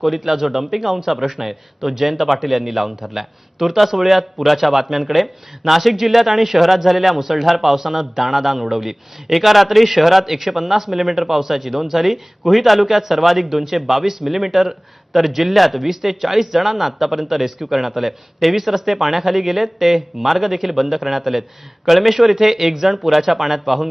कोलीतला जो डम्पिंग ग्राऊंडचा प्रश्न आहे तो जयंत पाटील यांनी लावून धरलाय. तुर्तास वळूयात पुराच्या बातम्यांकडे. नाशिक जिल्ह्यात आणि शहरात झालेल्या मुसळधार पावसानं दाणादाण उडवली. एका रात्री शहरात एकशे पन्नास मिलीमीटर पावसाची नोंद झाली. कुही तालुक्यात सर्वाधिक दोनशे बावीस मिलीमीटर तर जिल्ह्यात वीस ते चाळीस जणांना आतापर्यंत रेस्क्यू करण्यात आले तेवीस रस्ते पाण्याखाली गेलेत ते मार्ग देखील बंद करण्यात आलेत. कळमेश्वर इथे एक जण पुराच्या पाण्यात पाहून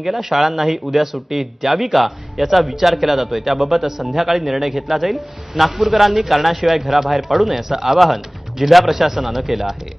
गेला. शाळांनाही उद्या सुट्टी द्यावी का याचा विचार केला जातोय. त्याबाबत संध्याकाळी निर्णय घेतला जाईल. नागपूरकर नागपूरकरांनी कारणाशिवाय घराबाहेर पडू नये असं आवाहन जिल्हा प्रशासनानं केलं आहे.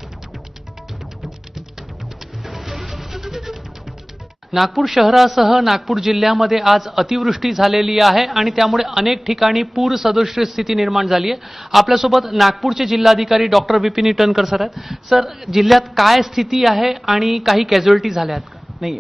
नागपूर शहरासह नागपूर जिल्ह्यामध्ये आज अतिवृष्टी झालेली आहे आणि त्यामुळे अनेक ठिकाणी पूर सदृश स्थिती निर्माण झाली आहे. आपल्यासोबत नागपूरचे जिल्हाधिकारी डॉक्टर विपिन इटनकर सर आहेत. सर जिल्ह्यात काय स्थिती आहे आणि काही कॅज्युअलिटी झाल्या आहेत का? नाही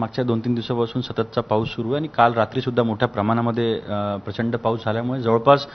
मागच्या दोन तीन दिवसापासून सततचा पाऊस सुरू आहे आणि काल रात्रीसुद्धा मोठ्या प्रमाणामध्ये प्रचंड पाऊस झाल्यामुळे जवळपास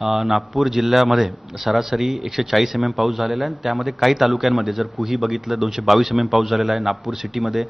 नागपूर जिल्ह्यामध्ये सरासरी एकशे चाळीस एम एम पाऊस झालेला आहे. आणि त्यामध्ये काही तालुक्यांमध्ये जर कुही बघितलं दोनशे बावीस एम एम पाऊस झालेला आहे. नागपूर सिटीमध्ये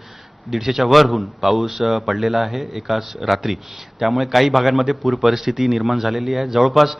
दीडशेच्या वरहून पाऊस पडलेला आहे एकाच रात्री. त्यामुळे काही भागांमध्ये पूर परिस्थिती निर्माण झालेली आहे. जवळपास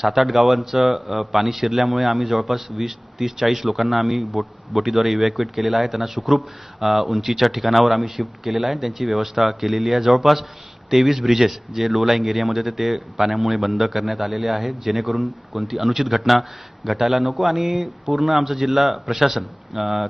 सात आठ गावांचं पाणी शिरल्यामुळे आम्ही जवळपास वीस तीस चाळीस लोकांना आम्ही बोट बोटीद्वारे इव्हॅक्युएट केलेलं आहे. त्यांना सुखरूप उंचीच्या ठिकाणावर आम्ही शिफ्ट केलेलं आहे. त्यांची व्यवस्था केलेली आहे. जवळपास तेवीस ब्रिजेस जे लो लाईंग एरियामध्ये होते ते पाण्यामुळे बंद करण्यात आलेले आहेत. जेणेकरून कोणती अनुचित घटना घटायला नको आणि पूर्ण आमचं जिल्हा प्रशासन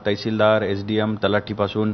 तहसीलदार एस डी एम तलाठीपासून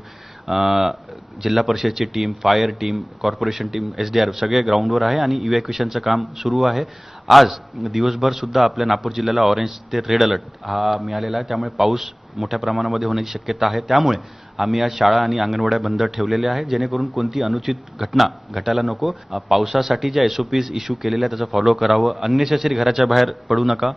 जिल्हा परिषदची team fire team corporation team S D R सगळे ग्राउंडवर आहे आणि इव्हॅक्युएशनचं काम सुरू आहे. आज दिवसभर सुद्धा आपल्या नागपूर जिल्ह्याला ऑरेंज ते रेड अलर्ट हा मिळालेला आहे. त्यामुळे पाऊस मोठ्या प्रमाणामध्ये होण्याची शक्यता आहे. त्यामुळे आम्ही आज शाळा आणि अंगणवाड्या बंद ठेवलेल्या आहे जेणेकरून कोणती अनुचित घटना घटायला नको. पावसासाठी ज्या एस ओ इश्यू केलेल्या त्याचं फॉलो करावं. अननेसेसरी घराच्या बाहेर पडू नका.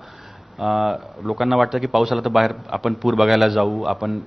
लोकांना वाटतं की पाऊस आला तर बाहेर आपण पूर बघायला जाऊ आपण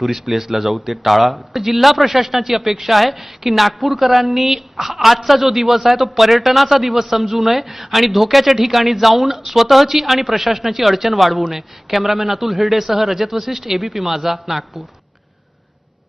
टुरिस्ट प्लेसला जाऊ ते टाळा. जिल्हा प्रशासनाची अपेक्षा आहे की नागपूरकरांनी हा- आजचा जो दिवस आहे तो पर्यटनाचा दिवस समजू नये आणि धोक्याच्या ठिकाणी जाऊन स्वतःची आणि प्रशासनाची अडचण वाढवू नये. कॅमेरामॅन अतुल हिरडेसह रजत वसिष्ठ एबीपी माझा नागपूर.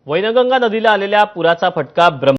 वैनगंगा नदीला आलेल्या पुराचा फटका ब्रह्म